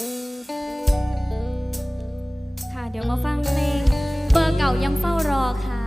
ค่ะ เดี๋ยวมาฟังเพลง เบอร์เก่ายังเฝ้ารอค่ะ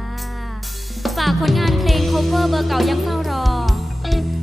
ฝากผลงานเพลง cover เบอร์เก่ายังเฝ้ารอ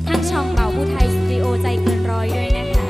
ทั้งช่องเบาผู้ไทยสตูดิโอใจเกินร้อยด้วยนะคะ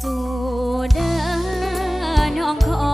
สู่เด้อน้องขอ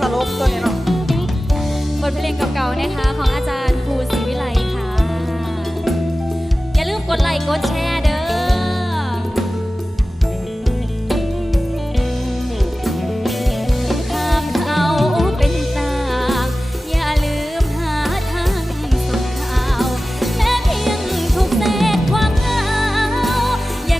สลบตัวนี้เนาะบทเพลงเก่าๆนะคะของอาจารย์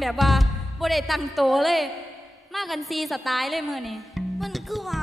แบบกันแบบว่าบ่ได้ตั้งโตวเลย มากันซีสไตล์เลยมือนี้มันคือว่า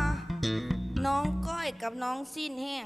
น้องก้อยกับน้องสิ้นแห้ง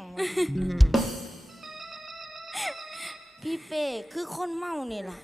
พี่เป้คือคนเมานี่ล่ะ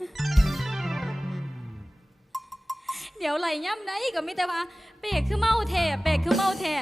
เดี๋ยวไหลย่ำได้ก็มีแต่ว่าเปกคือเมาแท้เปกคือเมาแท้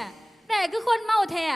เปกคือคนเมาแท้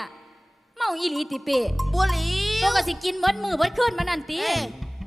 เมาอีหลีติเปะบุหรีปกติกินเบิดมือเบิดขึ้นมานั่นติ เอ้ย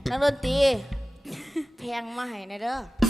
นักดนตรี แพงมาให้หนะเด้อ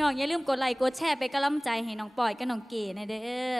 น้องอย่าลืมกดไลค์กดแชร์ไปนกำลังใจให้น้องปอยกับน้องเก๋นะเด้อ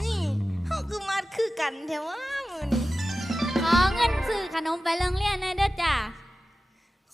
นี่เขาคือมาคือกันแถวว่ามือนี้ขอเงินซื้อขนมไปโรงเรียนนะเด้อจ้า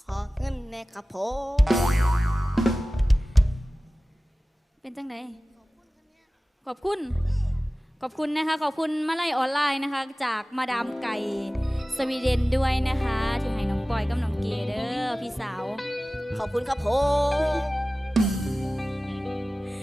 ขอเงินแน่ครับผมเป็นจังไดขอบคุณ ขอบคุณนะคะ ขอบคุณมาไล่ออนไลน์นะคะ จากมาดามไก่สวีเดนด้วยนะคะที่ให้น้องปอยกับน้องเก๋เด้อพี่สาว ขอบคุณครับผม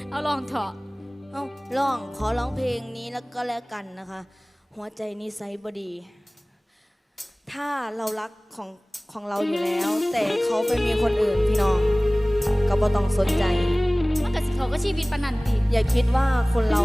เอาลองเถอะเอ้าร้องขอร้องเพลงนี้แล้วก็แล้วกันนะคะ หัวใจนิสัยบดี ถ้าเรารักของของเราอยู่แล้ว แต่เขาไปมีคนอื่นพี่น้อง ก็บ่ต้องสนใจ มันกับสิเขาก็ชีวิตปานนันติอย่าคิดว่าคนเรา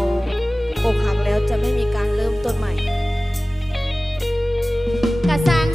อกหักแล้วจะไม่มีการเริ่มต้นใหม่ กะสร้างสวยอย่าง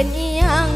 เป็นอีหยัง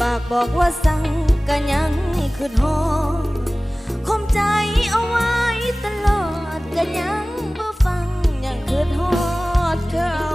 ปากบอกว่าสั่งก็ยังคือหอคมใจเอาไว้ตลอดก็ยังบ่ฟังยังคือทอดเธอ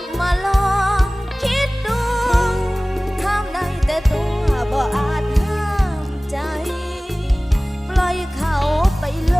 บมาลองคิดดูทำได้แต่ตัวบ่อาจห้ามใจ ปล่อยเขาไปเล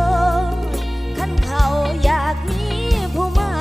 ยขันเขาอยากมีผู้ใหม่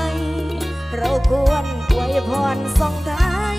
เราควรอวยพรส่งท้าย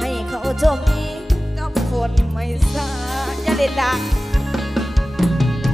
ให้เขาโชคดีกับคนไม่สาอย่าเล่นดัง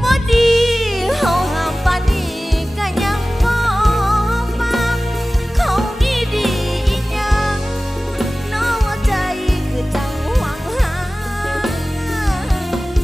บ่ดี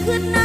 คือ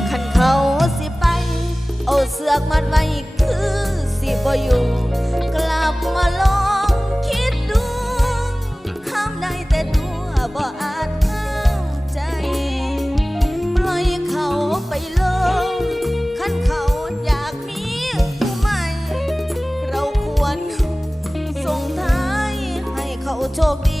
โชคดี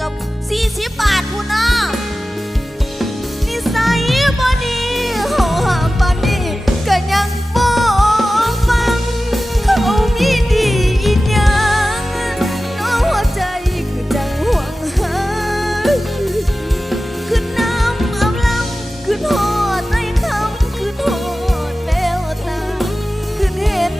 กับ 40 บาทพูนะนิสัยบ่ดี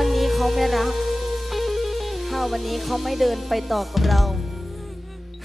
วันนี้เขาไม่รัก ถ้าวันนี้เขาไม่เดินไปต่อกับเรา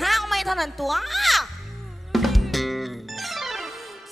ห้างไม่เท่านั้นตัว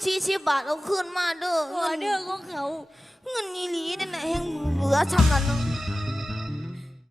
สี่สิบบาทเอาคืนมาเด้อออเดอร์ของเขา เงินนีหลีนั่นนะเฮงเหลือทำนั้นเนาะ